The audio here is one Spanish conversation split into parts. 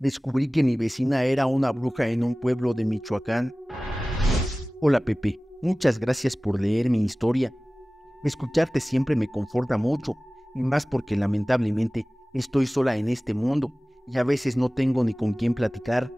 descubrí que mi vecina era una bruja en un pueblo de Michoacán. Hola Pepe, muchas gracias por leer mi historia. Escucharte siempre me conforta mucho, y más porque lamentablemente estoy sola en este mundo y a veces no tengo ni con quién platicar.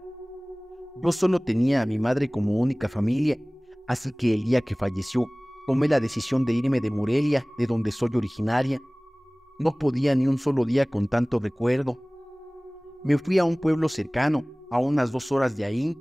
Yo solo tenía a mi madre como única familia, así que el día que falleció tomé la decisión de irme de Morelia, de donde soy originaria. No podía ni un solo día con tanto recuerdo. Me fui a un pueblo cercano, a unas dos horas de ahí,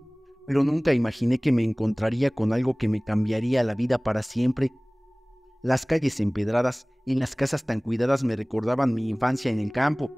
pero nunca imaginé que me encontraría con algo que me cambiaría la vida para siempre. Las calles empedradas y las casas tan cuidadas me recordaban mi infancia en el campo,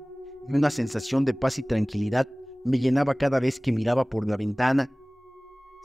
y una sensación de paz y tranquilidad me llenaba cada vez que miraba por la ventana.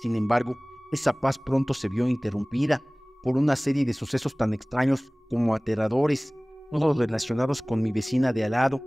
Sin embargo, esa paz pronto se vio interrumpida por una serie de sucesos tan extraños como aterradores, todos relacionados con mi vecina de al lado.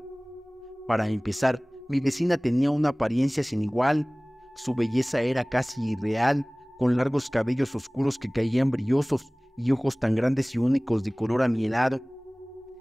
Para empezar, mi vecina tenía una apariencia sin igual. Su belleza era casi irreal, con largos cabellos oscuros que caían brillosos y ojos tan grandes y únicos de color amielado.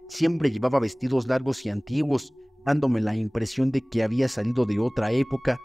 Siempre llevaba vestidos largos y antiguos, dándome la impresión de que había salido de otra época.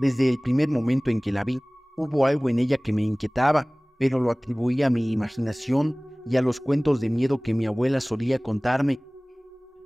Desde el primer momento en que la vi, hubo algo en ella que me inquietaba, pero lo atribuía a mi imaginación y a los cuentos de miedo que mi abuela solía contarme.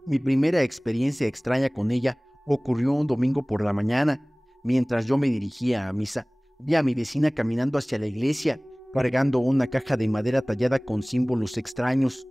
Mi primera experiencia extraña con ella ocurrió un domingo por la mañana. Mientras yo me dirigía a misa, vi a mi vecina caminando hacia la iglesia, cargando una caja de madera tallada con símbolos extraños.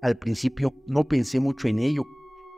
Al principio no pensé mucho en ello,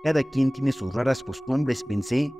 cada quien tiene sus raras costumbres, pensé.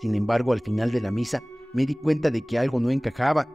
Sin embargo, al final de la misa, me di cuenta de que algo no encajaba.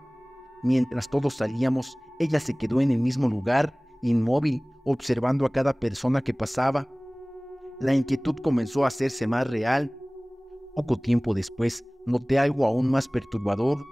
Mientras todos salíamos, ella se quedó en el mismo lugar, inmóvil, observando a cada persona que pasaba. La inquietud comenzó a hacerse más real. Poco tiempo después, noté algo aún más perturbador.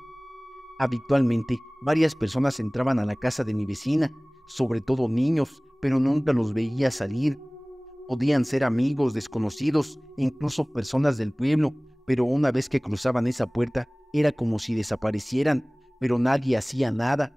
Habitualmente, varias personas entraban a la casa de mi vecina, sobre todo niños, pero nunca los veía salir. Podían ser amigos, desconocidos, incluso personas del pueblo, pero una vez que cruzaban esa puerta era como si desaparecieran, pero nadie hacía nada.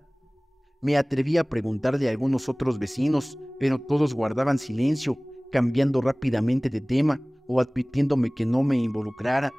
Me atreví a preguntarle a algunos otros vecinos, pero todos guardaban silencio, cambiando rápidamente de tema o advirtiéndome que no me involucrara.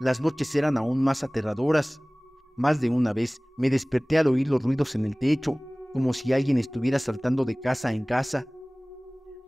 Las noches eran aún más aterradoras. Más de una vez me desperté al oír los ruidos en el techo, como si alguien estuviera saltando de casa en casa.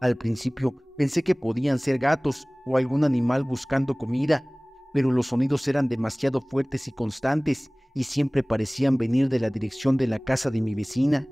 Al principio pensé que podían ser gatos o algún animal buscando comida, pero los sonidos eran demasiado fuertes y constantes y siempre parecían venir de la dirección de la casa de mi vecina.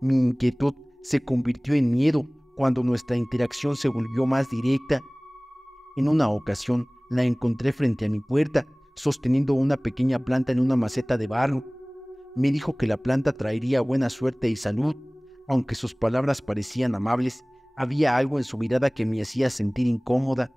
Mi inquietud se convirtió en miedo cuando nuestra interacción se volvió más directa. En una ocasión la encontré frente a mi puerta, sosteniendo una pequeña planta en una maceta de barro. Me dijo que la planta traería buena suerte y salud. Aunque sus palabras parecían amables, había algo en su mirada que me hacía sentir incómoda.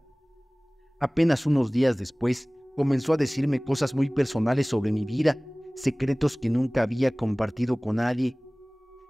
Apenas unos días después, comenzó a decirme cosas muy personales sobre mi vida, secretos que nunca había compartido con nadie.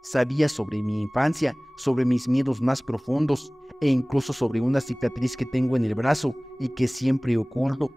Sabía sobre mi infancia, sobre mis miedos más profundos e incluso sobre una cicatriz que tengo en el brazo y que siempre oculto.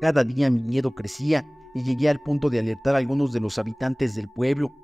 Cada día mi miedo crecía y llegué al punto de alertar a algunos de los habitantes del pueblo.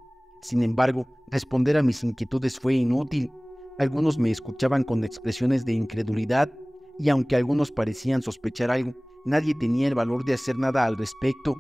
Sin embargo, responder a mis inquietudes fue inútil, algunos me escuchaban con expresiones de incredulidad y aunque algunos parecían sospechar algo, nadie tenía el valor de hacer nada al respecto.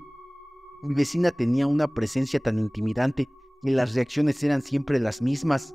Mi vecina tenía una presencia tan intimidante que las reacciones eran siempre las mismas,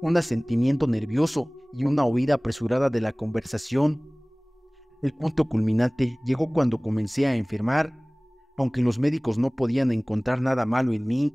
un asentimiento nervioso y una huida apresurada de la conversación. El punto culminante llegó cuando comencé a enfermar. Aunque los médicos no podían encontrar nada malo en mí,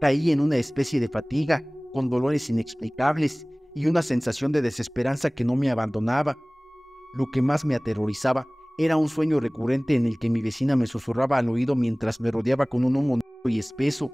caí en una especie de fatiga, con dolores inexplicables y una sensación de desesperanza que no me abandonaba. Lo que más me aterrorizaba era un sueño recurrente en el que mi vecina me susurraba al oído mientras me rodeaba con un humo y espeso.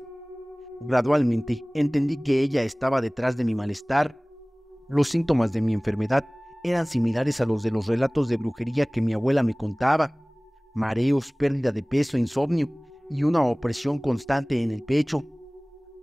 Gradualmente entendí que ella estaba detrás de mi malestar. Los síntomas de mi enfermedad eran similares a los de los relatos de brujería que mi abuela me contaba. Mareos, pérdida de peso, insomnio y una opresión constante en el pecho.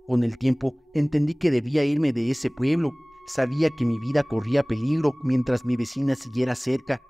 Con el tiempo entendí que debía irme de ese pueblo Sabía que mi vida corría peligro mientras mi vecina siguiera cerca.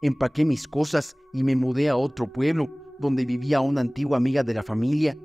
Empaqué mis cosas y me mudé a otro pueblo, donde vivía una antigua amiga de la familia.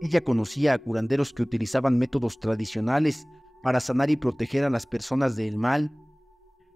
Ella conocía a curanderos que utilizaban métodos tradicionales para sanar y proteger a las personas del mal.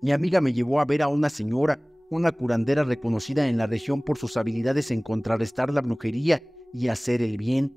Mi amiga me llevó a ver a una señora, una curandera reconocida en la región por sus habilidades en contrarrestar la brujería y hacer el bien.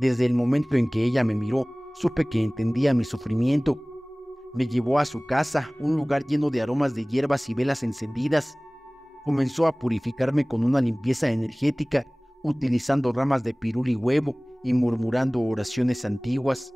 Desde el momento en que ella me miró, supe que entendía mi sufrimiento. Me llevó a su casa, un lugar lleno de aromas de hierbas y velas encendidas. Comenzó a purificarme con una limpieza energética, utilizando ramas de pirul y huevo y murmurando oraciones antiguas.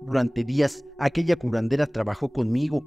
Durante días, aquella curandera trabajó conmigo.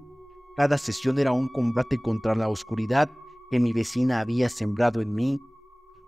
Cada sesión era un combate contra la oscuridad que mi vecina había sembrado en mí.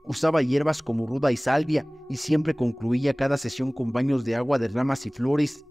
Usaba hierbas como ruda y salvia y siempre concluía cada sesión con baños de agua de ramas y flores.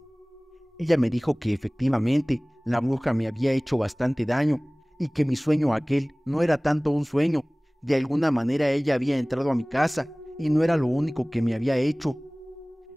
Ella me dijo que efectivamente la bruja me había hecho bastante daño y que mi sueño aquel no era tanto un sueño. De alguna manera ella había entrado a mi casa y no era lo único que me había hecho.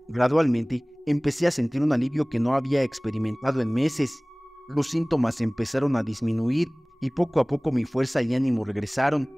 Gradualmente empecé a sentir un alivio que no había experimentado en meses. Los síntomas empezaron a disminuir y poco a poco mi fuerza y ánimo regresaron.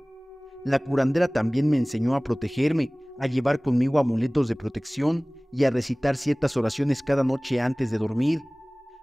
La curandera también me enseñó a protegerme, a llevar conmigo amuletos de protección y a recitar ciertas oraciones cada noche antes de dormir.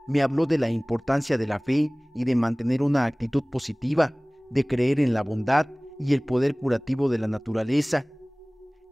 Me habló de la importancia de la fe y de mantener una actitud positiva, de creer en la bondad y el poder curativo de la naturaleza.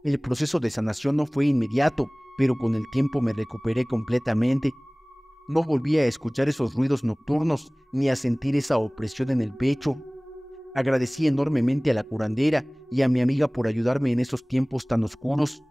El proceso de sanación no fue inmediato, pero con el tiempo me recuperé completamente. No volví a escuchar esos ruidos nocturnos ni a sentir esa opresión en el pecho. Agradecí enormemente a la curandera y a mi amiga por ayudarme en esos tiempos tan oscuros.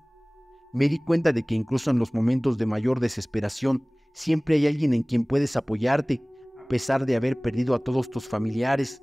Me di cuenta de que incluso en los momentos de mayor desesperación, siempre hay alguien en quien puedes apoyarte, a pesar de haber perdido a todos tus familiares.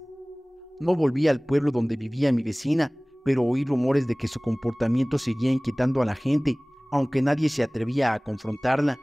No volví al pueblo donde vivía mi vecina, pero oí rumores de que su comportamiento seguía inquietando a la gente, aunque nadie se atrevía a confrontarla.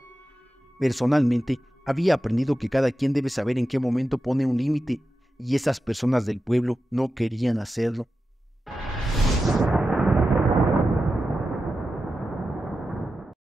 Personalmente, había aprendido que cada quien debe saber en qué momento pone un límite y esas personas del pueblo no querían hacerlo.